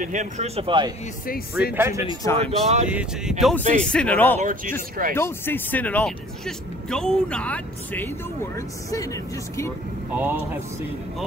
in Him crucified. You say sin too many Repentance toward times. God You- you and don't say sin at all. Lord Jesus Just Christ. don't say sin at all. Just do not say the word sin and just keep. All have sinned.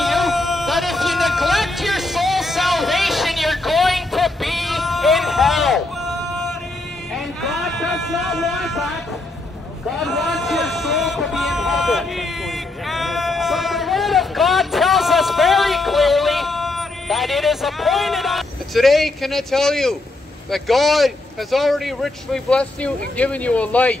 That it is appointed on Today, can I tell you that God has already richly blessed you and given you a light?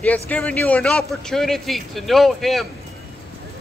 He has given you an opportunity to know Him.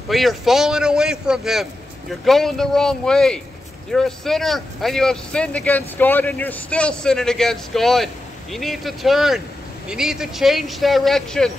But you're falling away from Him. You're going the wrong way. You're a sinner and you have sinned against God and you're still sinning against God. You need to turn. You need to change direction.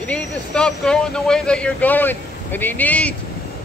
You need to stop going the way that you're going. And you need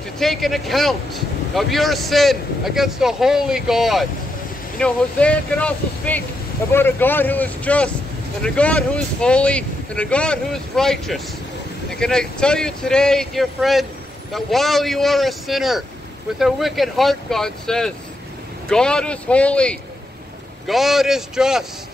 to take an account of your sin against a holy God. You know, Hosea can also speak about a God who is just, and a God who is holy, and a God who is righteous. And can I tell you today, dear friend, that while you are a sinner with a wicked heart, God says, God is holy, God is just,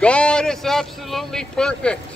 God is absolutely perfect.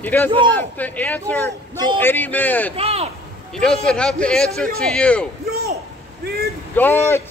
He doesn't have to answer to any man. He doesn't have to answer to you. God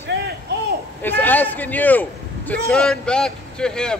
is asking you to turn back to Him.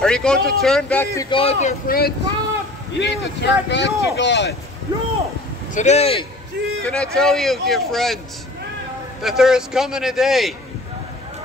Are you going to turn back to God, dear friends? You need to turn back to God. Today, can I tell you, dear friends, that there is coming a day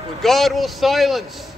when God will silence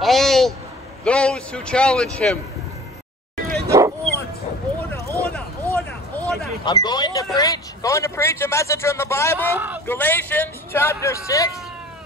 all those who challenge Him. I'm going to preach, going to preach a message from the Bible, Galatians chapter 6,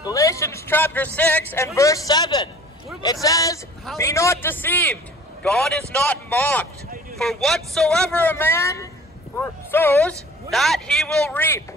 Galatians chapter 6 and verse 7. It says, Be not deceived, God is not mocked. For whatsoever a man sows, that he will reap.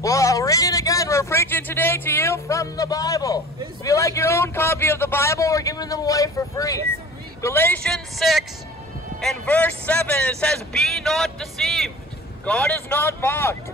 Well, I'll read it again. We're preaching today to you from the Bible. If you like your own copy of the Bible, we're giving them away for free. Galatians 6 and verse 7, it says, Be not deceived. God is not mocked.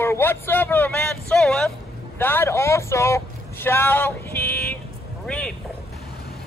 For whatsoever a man soweth, that also shall he reap.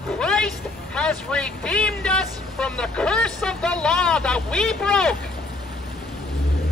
Christ has redeemed us from the curse of the law that we broke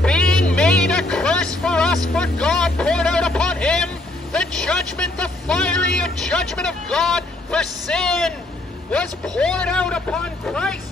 being made a curse for us, for God poured out upon him the judgment, the fiery judgment of God for sin was poured out upon Christ.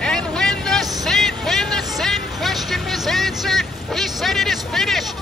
And when the sin, when the sin question was answered, he said, "It is finished."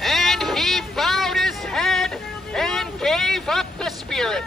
And he bowed his head and gave up the spirit.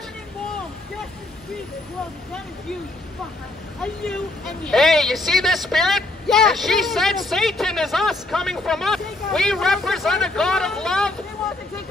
Hey, you see this spirit? Yeah. And she said Satan is us coming from us. We represent a God of love.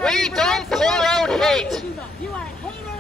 We don't pour out hate. You are a hater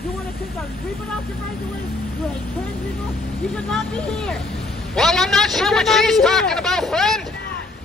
compared to Jesus said. You want to take our reproductive rights away? You hate trans people? You should not be here. Well, I'm not sure what she's talking about, friend.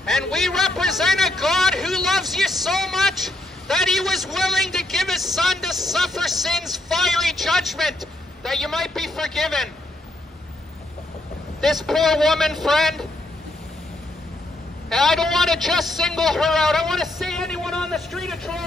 And we represent a God who loves you so much that he was willing to give his son to suffer sin's fiery judgment that you might be forgiven. This poor woman, friend, and I don't want to just single her out. I want to say anyone on the street of Toronto.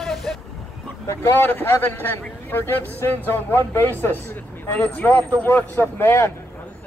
The God of heaven can forgive sins on one basis, and it's not the works of man.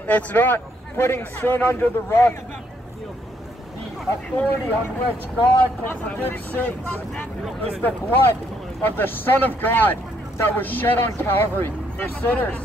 It's not putting sin under the rug. The authority on which God can forgive sins is the blood of the Son of God that was shed on Calvary for sinners,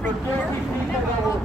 for guilty people that were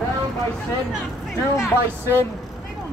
bound by sin, doomed by sin,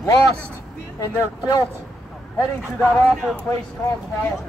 lost in their guilt, heading to that awful place called hell.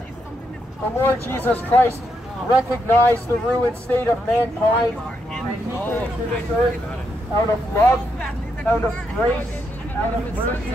The Lord Jesus Christ recognized the ruined state of mankind and he came to this earth out of love, out of grace, out of mercy.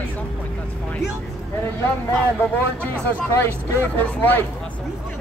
And a young man, the Lord Jesus Christ, gave his life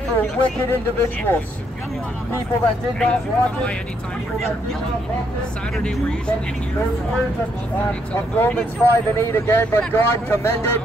for wicked individuals. People that did not want it, people that did not want it. Saturday we're usually here. Those words of, uh, of Romans 5 and 8 again, but God commended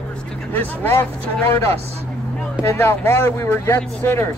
his love toward us, in that while we were yet sinners,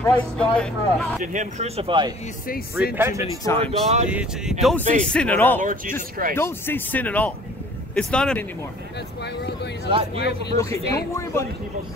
Christ died for us. In Him crucified. You say sin too Repentance many toward times. God You- you don't say sin at all. Lord Jesus Just Christ. don't say sin at all. It's not anymore. That's why we're all going to hell. Not why we didn't look say at Don't worry about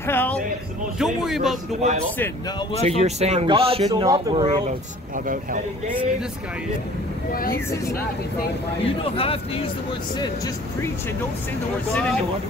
hell. say it's the most Don't worry about the the word Bible. sin. No, well, So you're saying we God should so not worry world about about hell. that This guy is. Well, He it's says need to be saved by you don't have to use the word sin. Just preach and don't say the word sin anymore.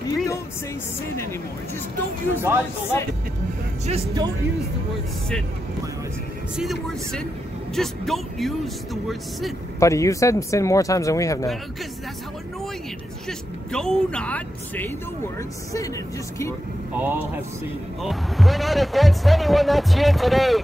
Nation. You don't say sin anymore. Just don't use God the word sin. Just don't use the word sin. See the word sin? Just don't use the word sin. Buddy, you've said sin more times than we have now. Because that's how annoying it is. Just do not say the word sin and just keep. All have seen. Oh, We're not against anyone that's here today.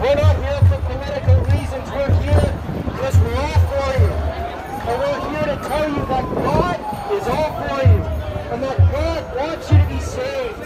We're not here for political reasons. We're here because we're all for you. And we're here to tell you that God is all for you. And that God wants you to be saved.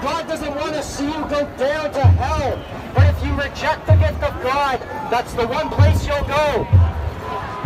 God doesn't want to see you go down to hell. But if you reject the gift of God, that's the one place you'll go.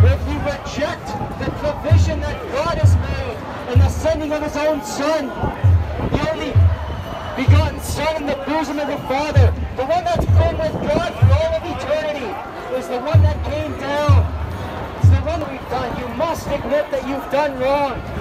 If you reject the provision that God has made in the sending of his own Son, the only begotten Son in the bosom of the Father, the one that's been with God for all of eternity, is the one that came down. It's the one we've done. You must admit that you've done wrong.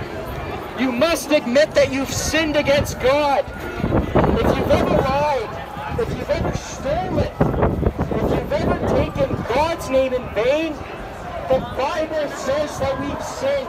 You must admit that you've sinned against God. If you've ever lied, if you've ever stolen, if you've ever taken God's name in vain, the Bible says that we've sinned.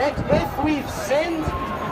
And if we've sinned,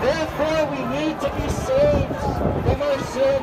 therefore we need to be saved from our sin.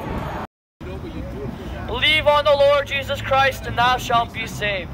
Believe on the Lord Jesus Christ, and thou shalt be saved.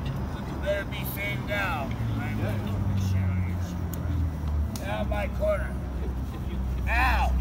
better be saved now. Now my corner. Ow!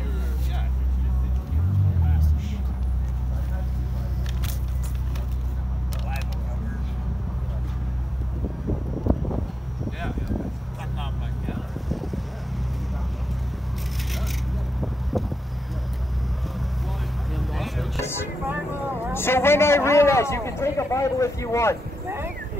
So when I realize, you can take a Bible if you want.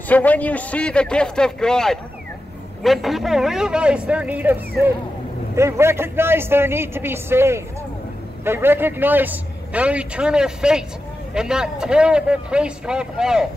So when you see the gift of God, when people realize their need of sin, they recognize their need to be saved. They recognize their eternal fate in that terrible place called hell.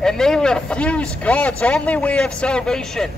And they refuse God's only way of salvation.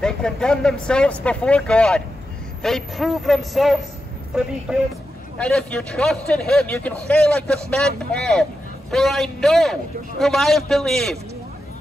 They condemn themselves before God. They prove themselves to be guilty. And if you trust in Him, you can say like this man Paul, For I know whom I have believed,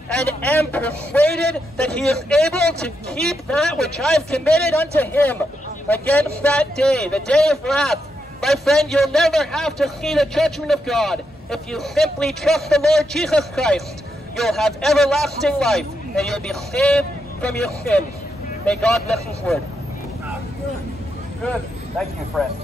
and am persuaded that He is able to keep that which I have committed unto Him against that day, the day of wrath. My friend, you'll never have to see the judgment of God. If you simply trust the Lord Jesus Christ, you'll have everlasting life, and you'll be saved from your sins. May God bless His word. Good. Thank you, friend.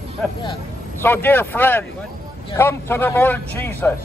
so, dear friend, come to the Lord Jesus.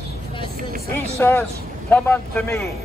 He says, Come unto me,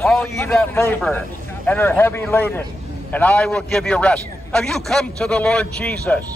all ye that labor and are heavy laden, and I will give you rest. Have you come to the Lord Jesus?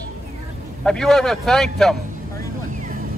Have you ever thanked Him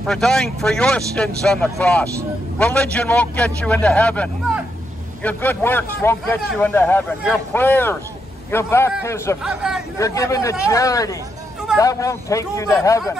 for dying for your sins on the cross? Religion won't get you into heaven. Your good works won't get you into heaven. Your prayers, your baptism, your giving to charity, that won't take you to heaven.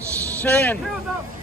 Sin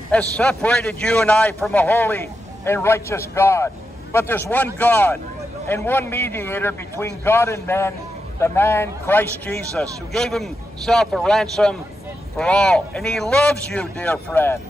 has separated you and I from a holy and righteous God. But there's one God and one mediator between God and men, the man Christ Jesus, who gave himself a ransom for all. And he loves you, dear friend.